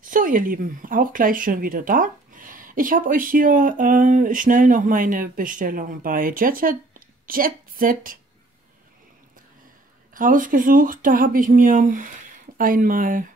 So, ihr Lieben, auch gleich schon wieder da. Ich habe euch hier äh, schnell noch meine Bestellung bei JetZ, JetZ rausgesucht. Da habe ich mir einmal,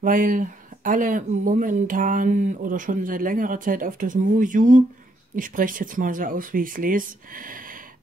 weil alle momentan oder schon seit längerer Zeit auf das Muju, ich spreche jetzt mal so aus, wie ich es lese,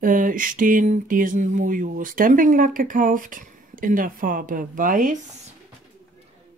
äh, stehen, diesen Muju Stamping Lack gekauft in der Farbe Weiß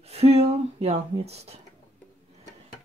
für, ja, jetzt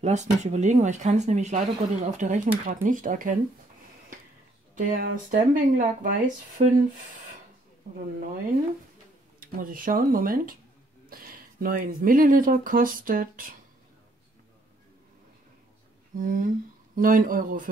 lasst mich überlegen, weil ich kann es nämlich leider Gottes auf der Rechnung gerade nicht erkennen. Der Stamping Lack Weiß 5 oder 9, muss ich schauen, Moment. 9 Milliliter kostet hm, 9,95 Euro.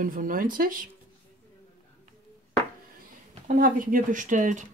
Dann habe ich mir bestellt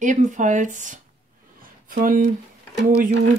ebenfalls von Moju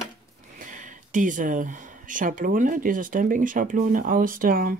diese Schablone, diese Stamping-Schablone aus der,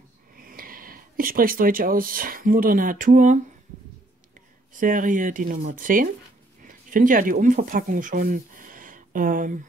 ich spreche es deutsch aus, Mutter Natur Serie, die Nummer 10. Ich finde ja die Umverpackung schon ähm,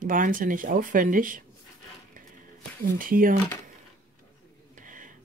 wahnsinnig aufwendig. Und hier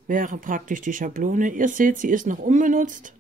wäre praktisch die Schablone. Ihr seht, sie ist noch unbenutzt.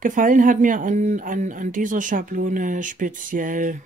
Gefallen hat mir an, an, an dieser Schablone speziell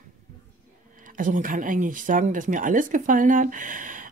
also man kann eigentlich sagen, dass mir alles gefallen hat.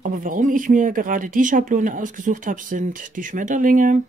Aber warum ich mir gerade die Schablone ausgesucht habe, sind die Schmetterlinge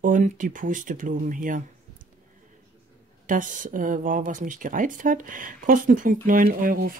und die Pusteblumen hier. Das äh, war, was mich gereizt hat. Kostenpunkt 9,95 Euro.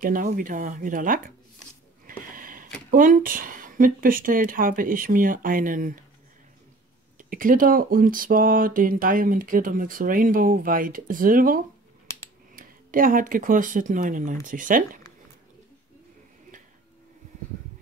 Genau wie der, wie der Lack. Und mitbestellt habe ich mir einen Glitter und zwar den Diamond Glitter Mix Rainbow White Silver. Der hat gekostet 99 Cent.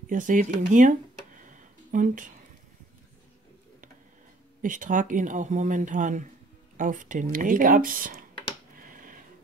Ihr seht ihn hier und ich trage ihn auch momentan auf den Nägeln.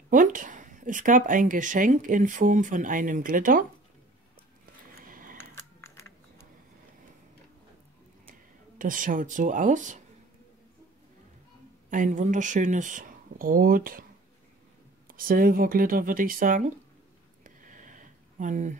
Und es gab ein Geschenk in Form von einem Glitter. Das schaut so aus. Ein wunderschönes Rot Silberglitter, würde ich sagen. Man,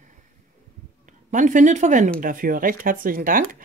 man findet Verwendung dafür. Recht herzlichen Dank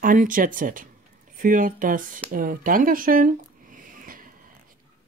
an JetSet für das äh, Dankeschön.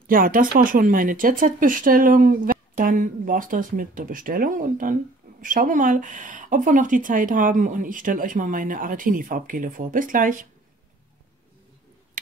Ja, das war schon meine JetSet-Bestellung. Dann war es das mit der Bestellung und dann schauen wir mal, ob wir noch die Zeit haben und ich stelle euch mal meine Aretini-Farbgele vor. Bis gleich.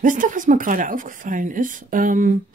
Wisst ihr, was mir gerade aufgefallen ist? Ähm,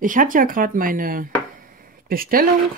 ich hatte ja gerade meine Bestellung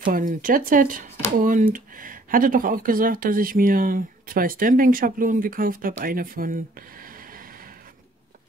von JetSet und hatte doch auch gesagt, dass ich mir zwei Stamping-Schablonen gekauft habe. Eine von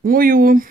Moju.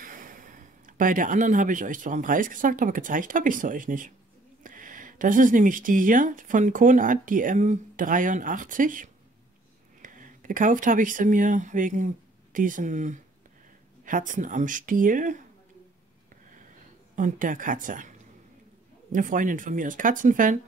Bei der anderen habe ich euch zwar einen Preis gesagt, aber gezeigt habe ich es euch nicht. Das ist nämlich die hier von Konad, die M83. Gekauft habe ich sie mir wegen diesen Herzen am Stiel und der Katze. Eine Freundin von mir ist Katzenfan.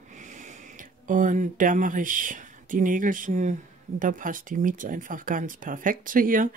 Und der mache ich die Nägelchen. Und da passt die Miets einfach ganz perfekt zu ihr.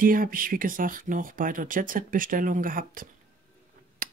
Die habe ich, wie gesagt, noch bei der Jetset-Bestellung gehabt.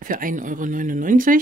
Für 1,99 Euro.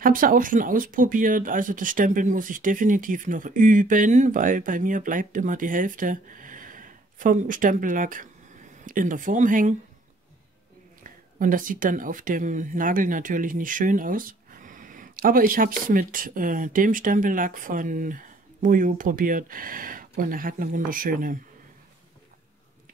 Habe sie auch schon ausprobiert. Also das Stempeln muss ich definitiv noch üben, weil bei mir bleibt immer die Hälfte vom Stempellack in der Form hängen. Und das sieht dann auf dem Nagel natürlich nicht schön aus. Aber ich habe es mit äh, dem Stempellack von Mojo probiert und er hat eine wunderschöne,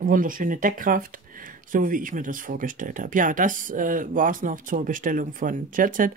wunderschöne Deckkraft, so wie ich mir das vorgestellt habe. Ja, das äh, war es noch zur Bestellung von JetSet.